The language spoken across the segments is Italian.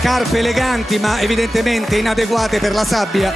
scarpe eleganti ma evidentemente inadeguate per la sabbia.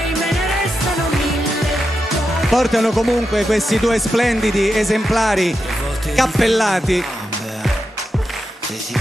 Portano comunque questi due splendidi esemplari cappellati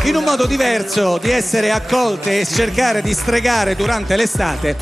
in un modo diverso di essere accolte e cercare di stregare durante l'estate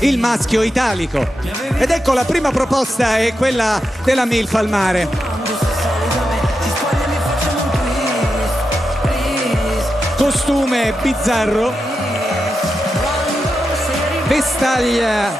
il maschio italico. Ed ecco la prima proposta è quella della MILF al mare. Costume bizzarro, vestaglia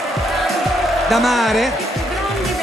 da mare,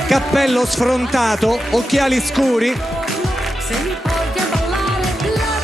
cappello sfrontato, occhiali scuri,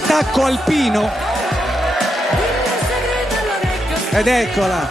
tacco alpino. Ed eccola.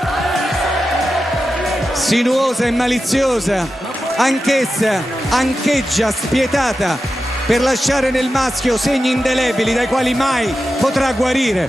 Sinuosa e maliziosa. Anch'essa ancheggia spietata per lasciare nel maschio segni indelebili dai quali mai potrà guarire.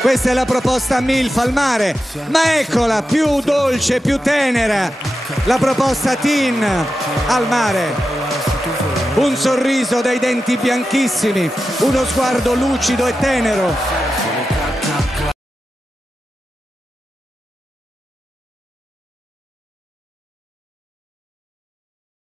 Questa è la proposta MILF al mare ma eccola più dolce più tenera la proposta Teen al mare. Un sorriso dai denti bianchissimi, uno sguardo lucido e tenero,